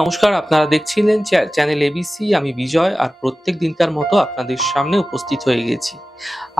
নমস্কার, আপনারা দেখছিলেন চ্যানেল এবিসি আমি বিজয় আর প্রত্যেক দিনকার মতো আপনাদের সামনে উপস্থিত হয়ে গেছি।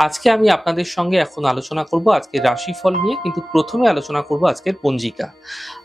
আজকে আমি আপনাদের সঙ্গে এখন আলোচনা করব আজকের রাশিফল নিয়ে, কিন্তু প্রথমে আলোচনা করব আজকের পঞ্জিকা।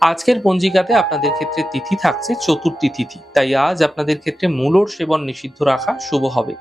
আজকের পঞ্জিকাতে আপনাদের ক্ষেত্রে তিথি থাকছে চতুর্থী তিথি, তাই আজ আপনাদের ক্ষেত্রে মূলর সেবন নিষিদ্ধ রাখা শুভ হবে।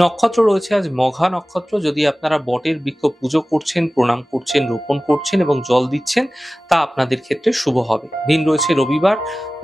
নক্ষত্র রয়েছে আজ মঘা নক্ষত্র, যদি আপনারা বটের বৃক্ষ পুজো করছেন, প্রণাম করছেন, রোপণ করছেন এবং জল দিচ্ছেন, তা আপনাদের ক্ষেত্রে শুভ হবে। দিন রয়েছে রবিবার,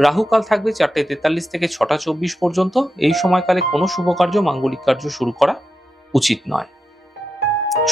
রাহুকাল থাকবে চারটে তেতাল্লিশ থেকে ছটা চব্বিশ পর্যন্ত। এই সময়কালে কোনো শুভ কার্য, মাঙ্গলিক কার্য শুরু করা উচিত নয়।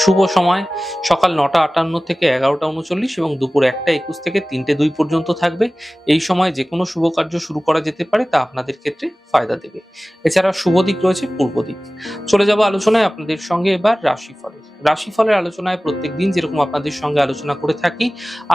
শুভ সময়। সকাল নটা আটান্ন থেকে এগারোটা উনচল্লিশ এবং দুপুর একটা একুশ থেকে তিনটে দুই পর্যন্ত থাকবে। এই সময় যে কোনো শুভ কার্য শুরু করা যেতে পারে তা আপনাদের ক্ষেত্রে ফায়দা দেবে। এছাড়া শুভ দিক রয়েছে পূর্ব দিক। চলে যাব আলোচনায় আপনাদের সঙ্গে এবার রাশিফলের। রাশিফলের আলোচনায় প্রত্যেক দিন যেরকম আপনাদের সঙ্গে আলোচনা করে থাকি,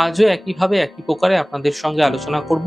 আজও একইভাবে একই প্রকারে আপনাদের সঙ্গে আলোচনা করব।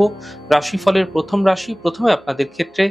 রাশিফলের প্রথম রাশি, প্রথমে আপনাদের ক্ষেত্রে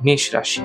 মেষ রাশি।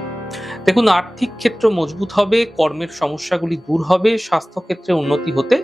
দেখুন, আর্থিক ক্ষেত্র মজবুত হবে, কর্মের সমস্যাগুলি দূর হবে স্বাস্থ্য ক্ষেত্রে উন্নতি হতে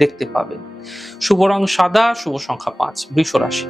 দেখতে পাবেন। শুভ রং সাদা, শুভ সংখ্যা পাঁচ, বৃষ রাশি।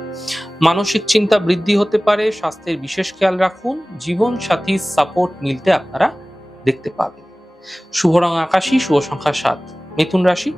মানসিক চিন্তা বৃদ্ধি হতে পারে, স্বাস্থ্যের বিশেষ খেয়াল রাখুন জীবন সাথীর সাপোর্ট মিলতে আপনারা দেখতে পাবেন। শুভ রং আকাশী, শুভ সংখ্যা সাত, মিথুন রাশি।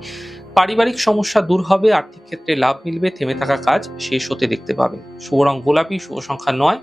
পারিবারিক সমস্যা দূর হবে, আর্থিক ক্ষেত্রে লাভ মিলবে, থেমে থাকা কাজ শেষ হতে দেখতে পাবেন। শুভ রং গোলাপি, শুভ সংখ্যা নয়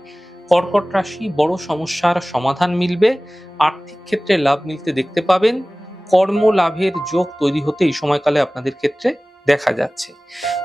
কর্কট রাশি বড় সমস্যার সমাধান মিলবে। আর্থিক ক্ষেত্রে লাভ মিলতে দেখতে পাবেন। কর্ম লাভের যোগ তৈরি হতে এই সময়কালে আপনাদের ক্ষেত্রে দেখা যাচ্ছে।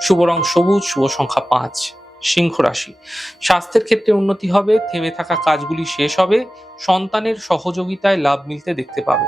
শুভ রং সবুজ, শুভ সংখ্যা পাঁচ। সিংহ রাশি। স্বাস্থ্যের ক্ষেত্রে উন্নতি হবে, থেমে থাকা কাজগুলি শেষ হবে। সন্তানের সহযোগিতায় লাভ মিলতে দেখতে পাবে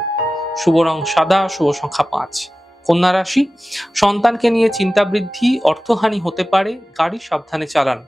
শুভ রং সাদা, শুভ সংখ্যা পাঁচ। কন্যা রাশি, সন্তানকে নিয়ে চিন্তা বৃদ্ধি অর্থহানি হতে পারে, গাড়ি সাবধানে চালান।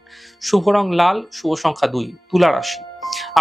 শুভ রং লাল, শুভ সংখ্যা দুই, তুলা রাশি।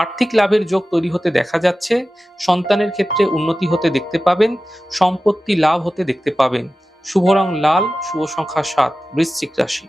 আর্থিক লাভের যোগ তৈরি হতে দেখা যাচ্ছে, সন্তানের ক্ষেত্রে উন্নতি হতে দেখতে পাবেন, সম্পত্তি লাভ হতে দেখতে পাবেন। শুভ রং লাল, শুভ সংখ্যা সাত, বৃশ্চিক রাশি।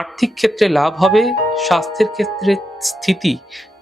আর্থিক ক্ষেত্রে লাভ হবে, স্বাস্থ্যের ক্ষেত্রে স্থিতি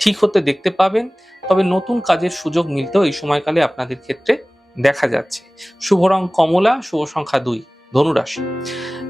ঠিক হতে দেখতে পাবেন, তবে নতুন কাজের সুযোগ মিলতেও এই সময়কালে আপনাদের ক্ষেত্রে দেখা যাচ্ছে। শুভ রং কমলা, শুভ সংখ্যা দুই, ধনুরাশি।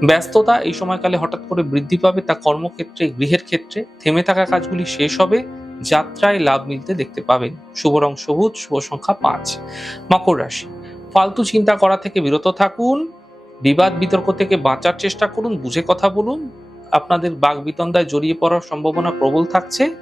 ব্যস্ততা এই সময়কালে হঠাৎ করে বৃদ্ধি পাবে তা কর্মক্ষেত্রে, গৃহের ক্ষেত্রে, থেমে থাকা কাজগুলি শেষ হবে, যাত্রায় লাভ মিলতে দেখতে পাবেন। শুভ রং সবুজ, শুভ সংখ্যা পাঁচ, মকর রাশি। ফালতু চিন্তা করা থেকে বিরত থাকুন, বিবাদ বিতর্ক থেকে বাঁচার চেষ্টা করুন, বুঝে কথা বলুন আপনাদের বাঘ বিতন্দায় জড়িয়ে পড়ার সম্ভাবনা প্রবল থাকছে।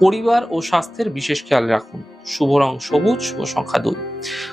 পরিবার ও স্বাস্থ্যের বিশেষ খেয়াল রাখুন। শুভ রং সবুজ, শুভ সংখ্যা দুই।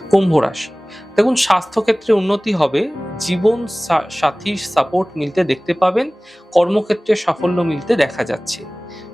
কুম্ভ রাশি। দেখুন, স্বাস্থ্যক্ষেত্রে উন্নতি হবে। জীবন সা- সাথীর সাপোর্ট মিলতে দেখতে পাবেন। কর্মক্ষেত্রে সাফল্য মিলতে দেখা যাচ্ছে।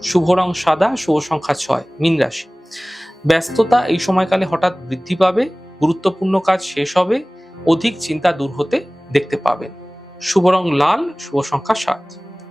শুভ রং সাদা, শুভ সংখ্যা ছয়, মীন রাশি। ব্যস্ততা এই সময়কালে হঠাৎ বৃদ্ধি পাবে। গুরুত্বপূর্ণ কাজ শেষ হবে। অধিক চিন্তা দূর হতে দেখতে পাবেন। শুভ রং লাল, শুভ সংখ্যা সাত।